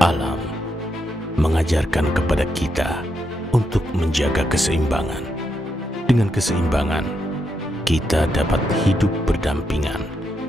Alam mengajarkan kepada kita untuk menjaga keseimbangan. Dengan keseimbangan, kita dapat hidup berdampingan,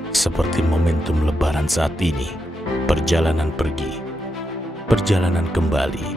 seperti momentum Lebaran saat ini. Perjalanan pergi, perjalanan kembali,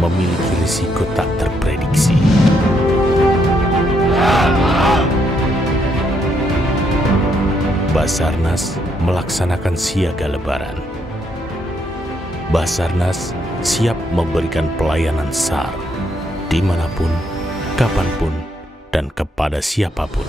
memiliki risiko tak terprediksi. Basarnas melaksanakan siaga Lebaran. Basarnas siap memberikan pelayanan SAR di mana pun, kapan pun, dan kepada siapa pun.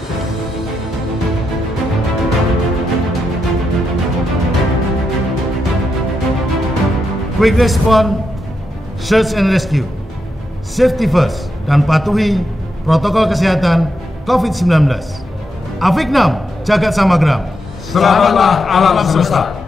Quick Response, Search and Rescue, Safety First, dan patuhi protokol kesehatan COVID-19. Afiknam, jagat samagram. Selamatlah alam semesta.